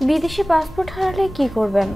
বিদেশি পাসপোর্ট হারালে কি করবেন?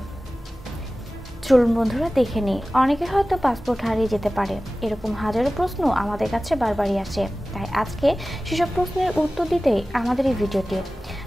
চলুন বন্ধুরা, দেখে নিই। অনেকের হয়তো পাসপোর্ট হারিয়ে যেতে পারে। এরকম হাজারো প্রশ্ন আমাদের কাছে বারবারই আছে। তাই আজকে সেসব প্রশ্নের উত্তর দিতেই আমাদের এই ভিডিওটি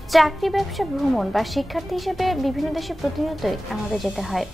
চাকরি, ব্যবসা, ভ্রমণ বা শিক্ষার্থী হিসেবে বিভিন্ন দেশে প্রতিনিয়তই আমাদের যেতে হয়।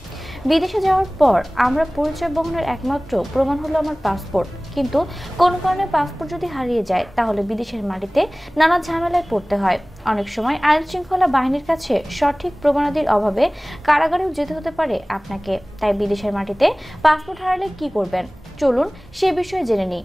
বিদেশে যাওয়ার পর আমরা পরিচয় বহনের একমাত্র প্রমাণ হলো আমার পাসপোর্ট। কিন্তু কোনো কারণে পাসপোর্ট যদি হারিয়ে যায়, তাহলে বিদেশের মাটিতে নানা ঝামেলায় পড়তে হয়। অনেক সময় আইন শৃঙ্খলা বাহিনীর কাছে সঠিক প্রমাণাদির অভাবে কারাগারেও যেতে হতে পারে আপনাকে। তাই বিদেশের মাটিতে পাসপোর্ট হারালে কি করবেন? চলুন সে বিষয়ে জেনে নিই।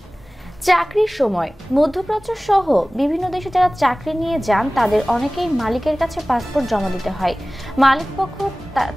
চাকরির সময় মধ্যপ্রাচ্য সহ বিভিন্ন দেশে যারা চাকরি নিয়ে যান, তাদের অনেকেই মালিকের কাছে পাসপোর্ট জমা দিতে হয়। মালিক পক্ষ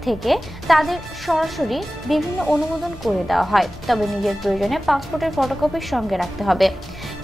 থেকে তাদের সরাসরি বিভিন্ন অনুমোদন করে দেওয়া হয়, তবে নিজের প্রয়োজনে পাসপোর্টের ফটোকপির সঙ্গে রাখতে হবে।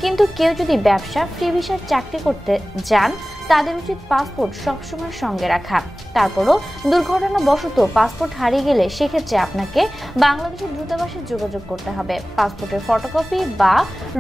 কিন্তু কেউ যদি ব্যবসা, ফ্রি ভিসার চাকরি করতে যান তাদের উচিত পাসপোর্ট সবসময় সঙ্গে রাখা। তারপরও দুর্ঘটনাবশত পাসপোর্ট হারিয়ে গেলে সেক্ষেত্রে আপনাকে বাংলাদেশের দূতাবাসে যোগাযোগ করতে হবে। পাসপোর্টের ফটোকপি বা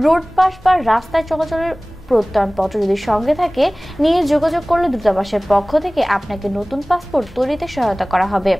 রোড পাস বা রাস্তায় চলাচলের প্রত্যয়নপত্র যদি সঙ্গে থাকে, নিয়ে যোগাযোগ করলে দূতাবাসের পক্ষ থেকে আপনাকে নতুন পাসপোর্ট তৈরিতে সহায়তা করা হবে।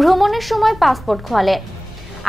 ভ্রমণের সময় পাসপোর্ট খোয়ালে।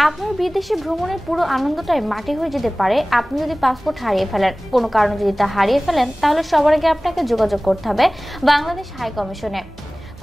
আপনার বিদেশে ভ্রমণের পুরো আনন্দটাই মাটি হয়ে যেতে পারে। আপনি যদি পাসপোর্ট হারিয়ে ফেলেন, কোনো কারণে যদি তা হারিয়ে ফেলেন, তাহলে সবার আগে আপনাকে যোগাযোগ করতে হবে বাংলাদেশ হাই কমিশনে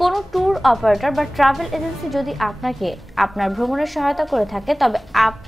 কোনো ট্যুর অপারেটর বা ট্রাভেল এজেন্সি যদি আপনাকে আপনার ভ্রমণের সহায়তা করে থাকে, তবে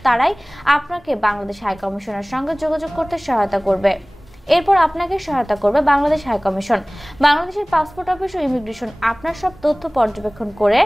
তারাই আপনাকে বাংলাদেশ হাই কমিশনের সঙ্গে যোগাযোগ করতে সহায়তা করবে। এরপর আপনাকে সহায়তা করবে বাংলাদেশ হাই কমিশন বাংলাদেশের পাসপোর্ট অফিস ও ইমিগ্রেশন আপনার সব তথ্য পর্যবেক্ষণ করে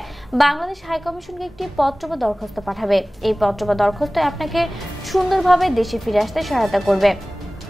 বাংলাদেশ হাই কমিশনকে একটি পত্র বা দরখাস্ত পাঠাবে। এই পত্র বা দরখাস্ত আপনাকে সুন্দরভাবে দেশে ফিরে আসতে সহায়তা করবে।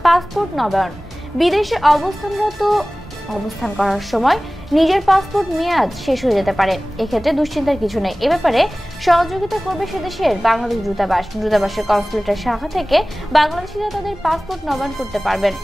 পাসপোর্ট নবায়ন। বিদেশে অবস্থানরত অবস্থান করার সময় নিজের পাসপোর্ট মেয়াদ শেষ হয়ে যেতে পারে। এক্ষেত্রে দুশ্চিন্তার কিছু নেই। এ ব্যাপারে সহযোগিতা করবে সে দেশের বাংলাদেশ দূতাবাস। দূতাবাসের কনসুলেটের শাখা থেকে বাংলাদেশিরা তাদের পাসপোর্ট নবায়ন করতে পারবেন।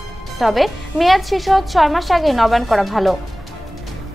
তবে মেয়াদ শেষ হওয়ার ছয় মাস আগে নবায়ন করা ভালো।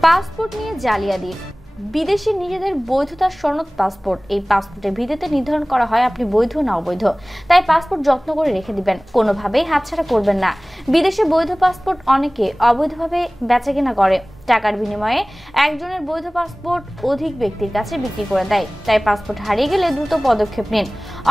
পাসপোর্ট নিয়ে জালিয়াতি। বিদেশি নিজেদের বৈধতার সনদ পাসপোর্ট। এই পাসপোর্টের ভিত্তিতে নির্ধারণ করা হয় আপনি বৈধ না অবৈধ। তাই পাসপোর্ট যত্ন করে রেখে দিবেন। কোনোভাবেই হাতছাড়া করবেন না। বিদেশে বৈধ পাসপোর্ট অনেকে অবৈধভাবে বেচাকেনা করে। টাকার বিনিময়ে একজনের বৈধ পাসপোর্ট অধিক ব্যক্তির কাছে বিক্রি করে দেয়। তাই পাসপোর্ট হারিয়ে গেলে দ্রুত পদক্ষেপ নিন।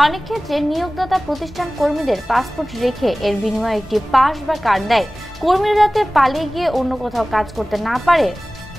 অনেক ক্ষেত্রে নিয়োগদাতা প্রতিষ্ঠান কর্মীদের পাসপোর্ট রেখে এর বিনিময়ে একটি পাস বা কার্ড দেয়। কর্মীরা যাতে পালিয়ে গিয়ে অন্য কোথাও কাজ করতে না পারে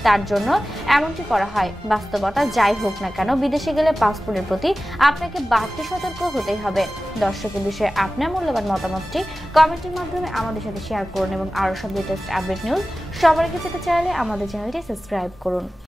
তার জন্য এমনটি করা হয়। বাস্তবতা যাই হোক না কেন, বিদেশে গেলে পাসপোর্টের প্রতি আপনাকে বাড়তি সতর্ক হতেই হবে। দর্শকের বিষয়ে আপনার মূল্যবান মতামতটি কমেন্টের মাধ্যমে আমাদের সাথে শেয়ার করুন এবং আরও সব লেটেস্ট আপডেট নিউজ সবার আগে পেতে চাইলে আমাদের চ্যানেলটি সাবস্ক্রাইব করুন।